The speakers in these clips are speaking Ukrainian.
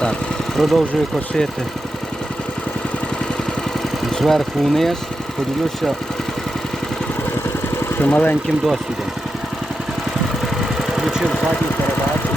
Так, продовжую косити зверху вниз. Поділюся цим маленьким досвідом. Включив задню передачу.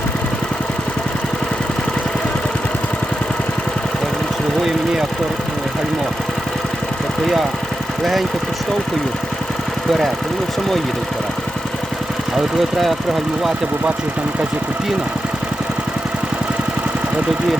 Слугує мені автор е, гальмо. Тобто я легенько підштовхую вперед, воно само їде вперед. Але коли треба пригальмувати, бо бачу, що там якась купіна, я тоді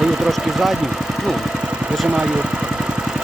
даю трошки задню, ну, вижимаю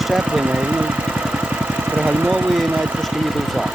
щеплення і воно пригальмовує і навіть трошки їде взад.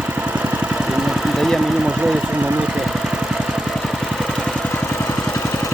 Дає мені можливість уманути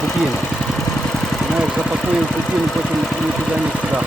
купіну. Ми як запакуємо купіну, потім ні туди, ні сюди.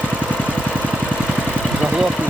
Заглохне,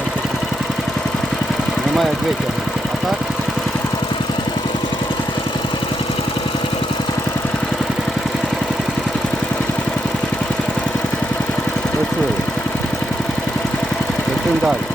немає як витягнути. А так そう。鉄ンガール。